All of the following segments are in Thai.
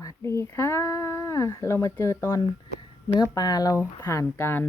วัสดีค่ะ เรามาเจอตอนเนื้อปลาเราผ่านการ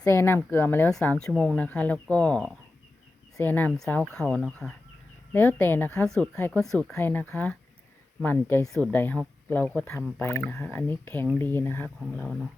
แช่น้ำเกลือมาแล้วสามชั่วโมงนะคะ แล้วก็แช่น้ำเซาเข่าเนาะค่ะ แล้วแต่นะคะสูตรใครก็สูตรใครนะคะ มั่นใจสูตรใดเราเราก็ทำไปนะคะ อันนี้แข็งดีนะคะของเราเนาะ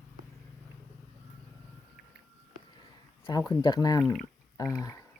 เซาขึ้นจากน้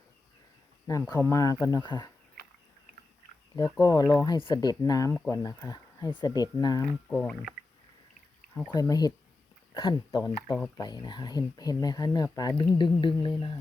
ำน้ำเข้ามากันเนาะค่ะแล้วก็รอให้เสด็จน้ำก่อนนะคะ ให้เสด็จน้ำก่อนเอาค่อยมาเห็ดขั้นตอนต่อไปนะคะ เห็นเห็นไหมคะเนื้อปลาดึงดึงดึงเลยนะ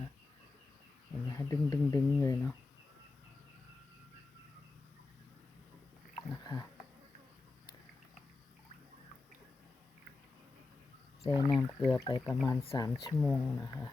เห็นไหมคะดึงดึงดึงเลยเนาะนะคะแช่น้ำเกลือไปประมาณสามชั่วโมงนะคะ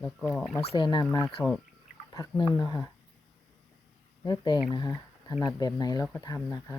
แล้วก็มาแช่น้ำมาเขาพักนึงเนาะค่ะแล้วแต่นะคะถนัดแบบไหนเราก็ทำนะคะ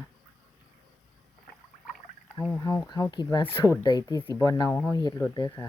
าเฮาเฮาคิดว่าสูตรใดที่สิบอเนาเฮาเฮ็ดรดเด้อค่ะ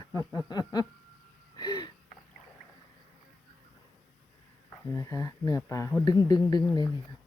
นไหมคะเนื้อปลาเขาดึงดึงดึงเลยนี่ค่ะ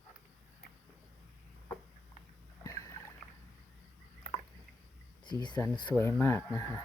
สีสันสวยมากนะคะ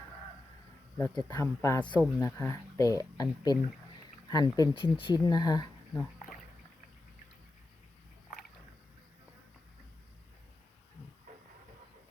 เราจะทำปลาส้มนะคะ แต่อันเป็นหั่นเป็นชิ้นๆนะคะ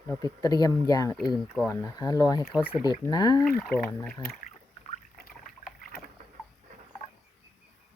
เราไปเตรียมอย่างอื่นก่อนนะคะ รอให้เขาเสด็จน้ำก่อนนะคะ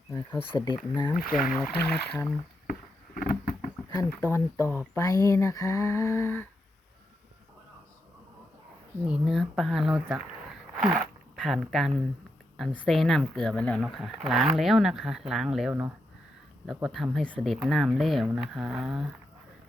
รอให้เขาเสด็จน้ำก่อนแล้วก็มาทำขั้นตอนต่อไปนะคะ นี่เนื้อปลาเราจะผ่านการอันเซน้ำเกลือไปแล้วเนาะค่ะล้างแล้วนะคะ ล้างแล้วเนาะแล้วก็ทำให้เสด็จน้ำแล้วนะคะ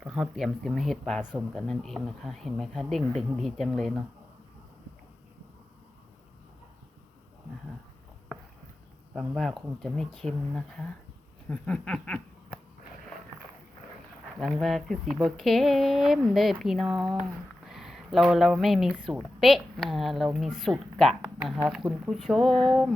เพราะเขาเตรียมสิมาเห็ดปลาสมกันนั่นเองนะคะ เห็นไหมคะเด้งดึงดีจังเลยเนาะนะคะหวังว่าคงจะไม่เค็มนะคะหวังว่าคือสีบเค็มเด้อพี่น้อง เราเราไม่มีสูตรเป๊ะนะเรามีสูตรกะนะคะ คุณผู้ชม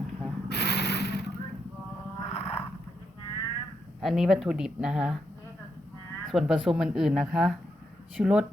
นะคะ อันนี้วัตถุดิบนะคะ ส่วนผสมอื่นๆนะคะ ชูรส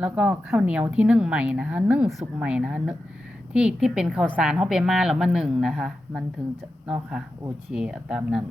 แล้วก็ข้าวเหนียวที่นึ่งใหม่นะคะ นึ่งสุกใหม่นะคะที่ที่เป็นข้าวสารเขาไปมาแล้วมาหนึ่งนะคะ มันถึงจะนอกค่ะ โอเคเอาตามนั้น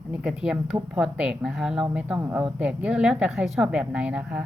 อันนี้กระเทียมทุบพอแตกนะคะ เราไม่ต้องเอาแตกเยอะแล้วแต่ใครชอบแบบไหนนะคะ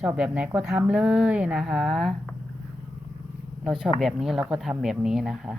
ชอบแบบไหนก็ทำเลยนะคะ เราชอบแบบนี้เราก็ทำแบบนี้นะคะ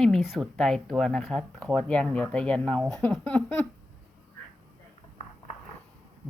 ไม่มีสูตรตายตัวนะคะคอร์ดอย่างเดียวแต่อย่าเนา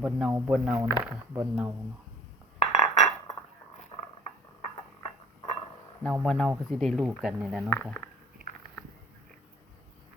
บนเนาบนเนานะคะ บนเนาเนาะเนาบ่เนาก็สิได้รู้กันนี่แหละเนาะค่ะ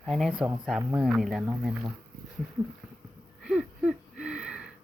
ภายในสองสามมือนี่แหละเนาะแม่นบ่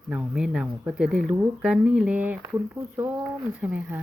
เนาไม่เนาก็จะได้รู้กันนี่แหละคุณผู้ชมใช่ไหมคะ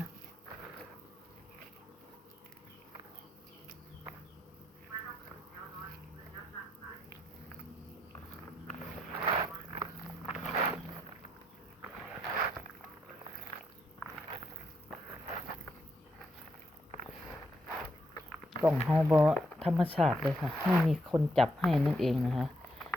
กล่องเฮาบอธรรมชาติเลยค่ะไม่มีคนจับให้นั่นเองนะคะ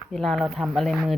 เวลาเราทำอะไรมือ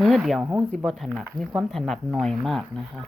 มือเดียวเฮาสิบ่ถนัดมีความถนัดหน่อยมากนะคะ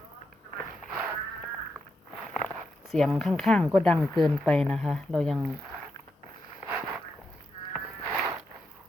เสียงข้างๆก็ดังเกินไปนะคะ เรายัง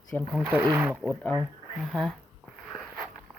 เสียงของตัวเองหลอกอดเอานะคะ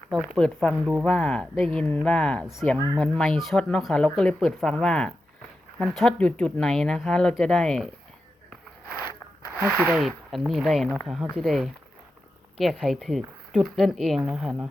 เราเปิดฟังดูว่าได้ยินว่าเสียงเหมือนไมค์ช็อตเนาะค่ะ เราก็เลยเปิดฟังว่ามันช็อตอยู่จุดไหนนะคะ เราจะได้ เขาสิได้อันนี้ได้เนาะค่ะเขาสิได้แก้ไขถึกจุดนั่นเองเนาะคะเนาะ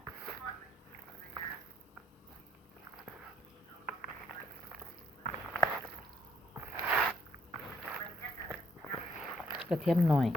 กระเทียมหน่อย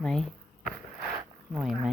ไหมหน่อยไหม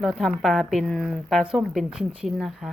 เราทำปลาเป็นปลาส้มเป็นชิ้นๆนะคะ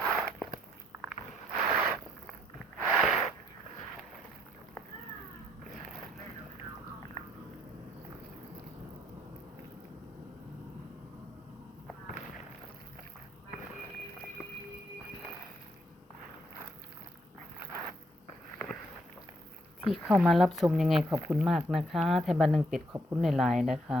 ที่เข้ามารับชมยังไงขอบคุณมากนะคะไทยบ้านหนึ่งเป็ดขอบคุณหลายๆนะคะ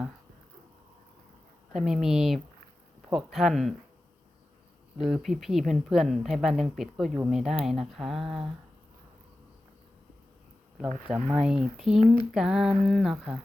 ถ้าไม่มีพวกท่าน หรือพี่ๆเพื่อนๆไทยบ้านหนึ่งเป็ดก็อยู่ไม่ได้นะคะ เราจะไม่ทิ้งกันนะคะ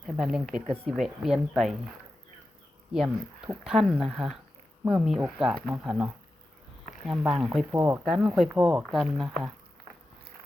ไทยบ้านเลี้ยงเป็ดกับสิเวเวียนไป เยี่ยมทุกท่านนะคะ เมื่อมีโอกาสเนาะค่ะเนาะยามบางค่อยพ่อกันค่อยพ่อกันนะคะ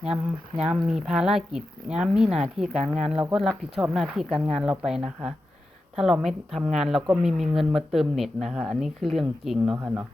ยามยามมีภารกิจยามมีหน้าที่การงาน เราก็รับผิดชอบหน้าที่การงานเราไปนะคะ ถ้าเราไม่ทำงานเราก็ไม่มีเงินมาเติมเน็ตนะคะ อันนี้คือเรื่องจริงเนาะค่ะเนาะ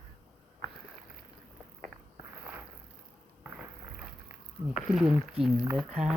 นี่คือเรื่องจริงเลยค่ะ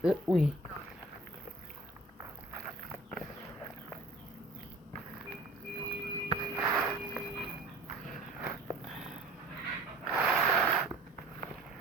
เอออุ้ย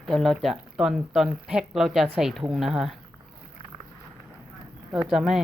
เดี๋ยวเราจะตอนตอนแพ็คเราจะใส่ถุงนะคะ เราจะไม่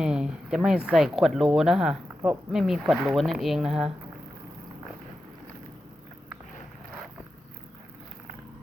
จะไม่ใส่ขวดโหลนะคะ เพราะไม่มีขวดโหลนั่นเองนะคะ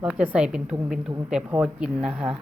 เราจะใส่เป็นถุงเป็นถุงแต่พอกินนะคะ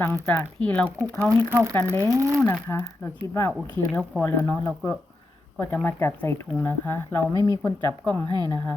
หลังจากที่เราคลุกเคล้าให้เข้ากันแล้วนะคะ เราคิดว่าโอเคแล้วพอแล้วเนาะเราก็ก็จะมาจัดใส่ถุงนะคะ เราไม่มีคนจับกล้องให้นะคะ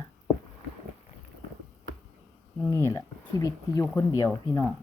นี่แหละชีวิตที่อยู่คนเดียวพี่น้อง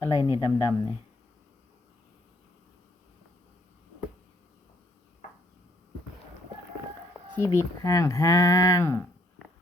อะไรเนี่ยดำๆเนี่ยชีวิตห้าง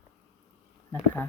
ๆนะคะ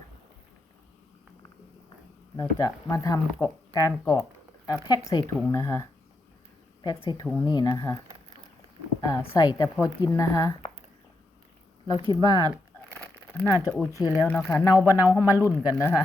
เราจะมาทำกการกรอกแพ็คใส่ถุงนะคะ แพ็คใส่ถุงนี่นะคะใส่แต่พอกินนะคะ เราคิดว่าน่าจะโอเคแล้วนะคะเนาบะเนาเขามารุ่นกันนะคะ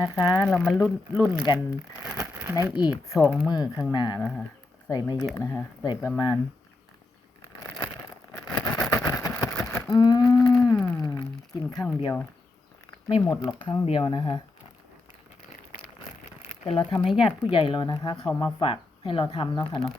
นะคะ เรามารุ่นรุ่นกันในอีกสองมือข้างหน้านะคะ ใส่ไม่เยอะนะคะ ใส่ประมาณ อืมกินข้างเดียว ไม่หมดหรอกข้างเดียวนะคะ แต่เราทำให้ญาติผู้ใหญ่เรานะคะ เขามาฝากให้เราทำเนาะค่ะเนาะ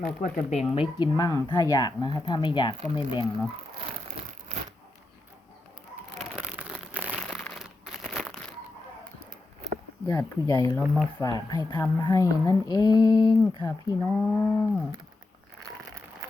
เราก็จะแบ่งไว้กินมั่ง ถ้าอยากนะคะ ถ้าไม่อยากก็ไม่แบ่งเนาะญาติผู้ใหญ่เรามาฝากให้ทำให้นั่นเองค่ะพี่น้อง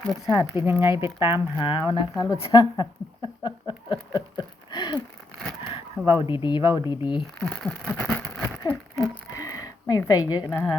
รสชาติเป็นยังไงไปตามหาเอานะคะ รสชาติเว้าดีๆเว้าดีๆ ไม่ใส่เยอะนะคะ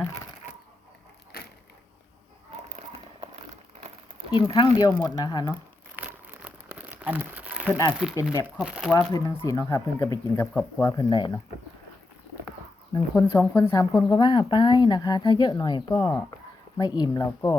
กินครั้งเดียวหมดนะคะเนาะอันเพิ่นอาจจะเป็นแบบครอบครัวเพิ่นทั้งสี่เนาะค่ะ เพิ่นก็ไปกินกับครอบครัวเพิ่นได้เนาะหนึ่งคนสองคนสามคนก็ว่าไปนะคะ ถ้าเยอะหน่อยก็ไม่อิ่มเราก็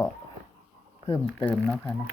เพิ่มเติมเนาะค่ะเนาะ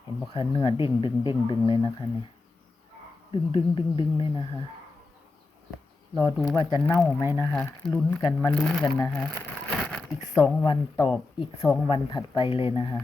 เห็นบอกคะเนื้อด้งดึงด้งดึงเลยนะคะเนี่ยดึงดึงดึงดึงเลยนะคะ รอดูว่าจะเน่าไหมนะคะ ลุ้นกันมาลุ้นกันนะคะ อีกสองวันตอบอีกสองวันถัดไปเลยนะคะ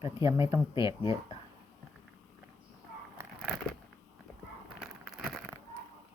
กระเทียมไม่ต้องแตกเยอะ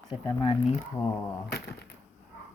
ใส่ประมาณนี้พอ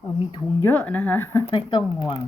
เออมีถุงเยอะนะคะ ไม่ต้องห่วง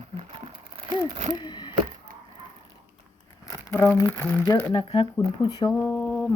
เรามีถุงเยอะนะคะ คุณผู้ชม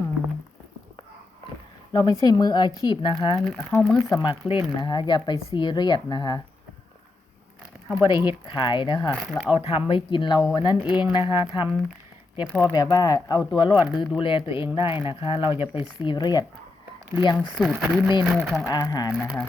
เราไม่ใช่มืออาชีพนะคะเข้ามือสมัครเล่นนะคะ อย่าไปซีเรียสนะคะเข้าบริเฮ็ดขายนะคะ เราเอาทำไว้กินเรานั่นเองนะคะทำแต่พอแบบว่าเอาตัวรอดหรือดูแลตัวเองได้นะคะ เราอย่าไปซีเรียสเรียงสูตรหรือเมนูของอาหารนะคะ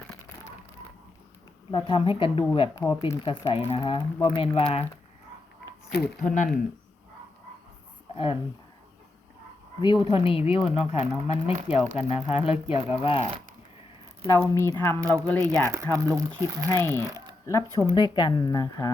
เราทำให้กันดูแบบพอเป็นกระใสนะคะบอเมนวาสูตรเท่านั้น วิวเท่านี้วิวเนาะค่ะเนาะมันไม่เกี่ยวกันนะคะ เราเกี่ยวกับว่า เรามีทำเราก็เลยอยากทำลงคลิปให้รับชมด้วยกันนะคะ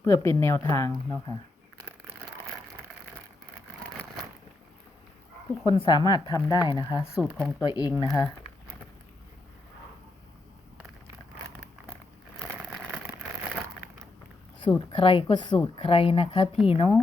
เพื่อเป็นแนวทางเนาะค่ะ ทุกคนสามารถทำได้นะคะ สูตรของตัวเองนะคะ สูตรใครก็สูตรใครนะคะ พี่น้อ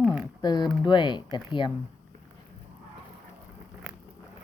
งเติมด้วยกระเทียม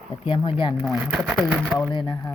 กระเทียมเขาหย่านหน่อยเขาก็เติมเอาเลยนะคะ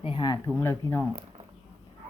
ในหาถุงเลยพี่น้อง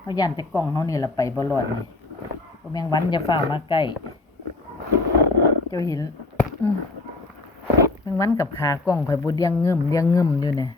เขาหย่านแต่กล่องเขาเนี่ยละไปบรอดเลยพวกแมงวันจะฝ่ามาใกล้ เจ้าห็นแมงวันกับขากล้องข่อยบดเดียงเงื่มเดียงเงื่มอยู่เนี่ย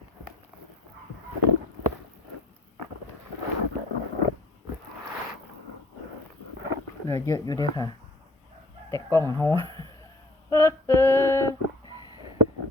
ลือเยอะอยู่ด้วยค่ะ แต่กล้องเขา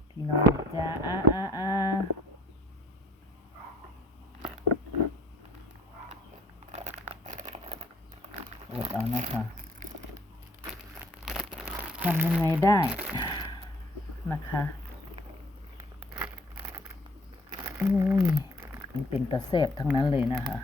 พี่น้องจ้าอ่าอ่าอ่าอดเอานะคะทำยังไงได้นะคะอุ้ยมันเป็นตะเสบทั้งนั้นเลยนะคะ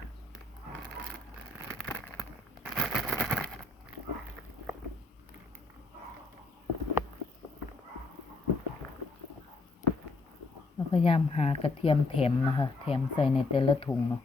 แล้วพ ยายามหากระเทียมแถมนะคะแถมใส่ในแต่ละถุงเนาะ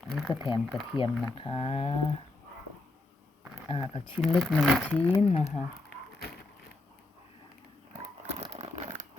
อันนี้ก็แถมกระเทียมนะคะ อ่าก็ชิ้นเล็กหนึ่งชิ้นนะคะ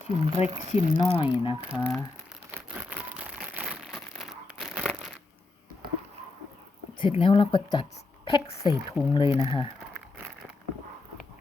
ชิ้นเล็กชิ้นน้อยนะคะเสร็จแล้วเราก็จัดแพ็คใส่ถุงเลยนะคะ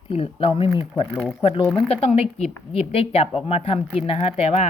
ที่เราไม่มีขวดโหล ขวดโหลมันก็ต้องได้หยิบหยิบได้จับออกมาทำกินนะคะ แต่ว่า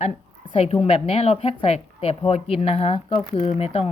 อันใส่ถุงแบบนี้เราแพ็คใส่แต่พอกินนะคะ ก็คือไม่ต้อง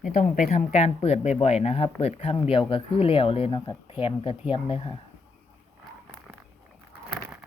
ไม่ต้องไปทำการเปิดบ่อยๆนะคะ เปิดครั้งเดียวก็คือแล้วเลยเนาะค่ะแถมกระเทียมเลยค่ะ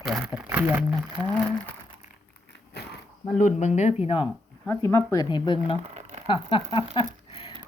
แถมกระเทียมนะคะมาลุ่นเบิงเด้อพี่น้องเขาสิมาเปิดให้เบิงเนาะ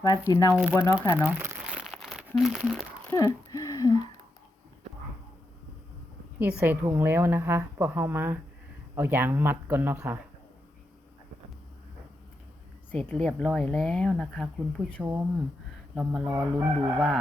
ว่าสิเนาบ่เนาะค่ะเนาะนี่ใส่ถุงแล้วนะคะพอเขามา เอายางมัดก่อนเนาะค่ะ เสร็จเรียบร้อยแล้วนะคะ คุณผู้ชม เรามารอลุ้นดูว่า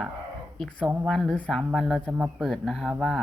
อีกสองวันหรือสามวันเราจะมาเปิดนะคะ ว่า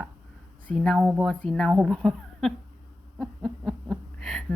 สีเนาบอสีเนาบอ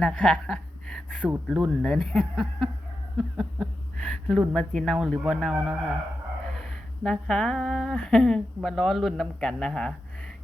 นะคะ สูตรรุ่นเลยเนี่ยรุ่นมาสีเนาหรือบ่เนาเนาะคะนะคะ มาล้อรุ่นน้ำกันนะคะ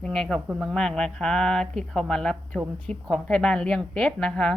ยังไงขอบคุณมาก ๆ นะคะ ที่เข้ามารับชมชิปของไทยบ้านเลี้ยงเป็ดนะคะ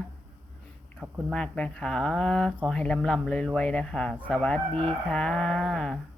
ขอบคุณมากนะคะ ขอให้ลำลำรวยๆนะคะ สวัสดีค่ะ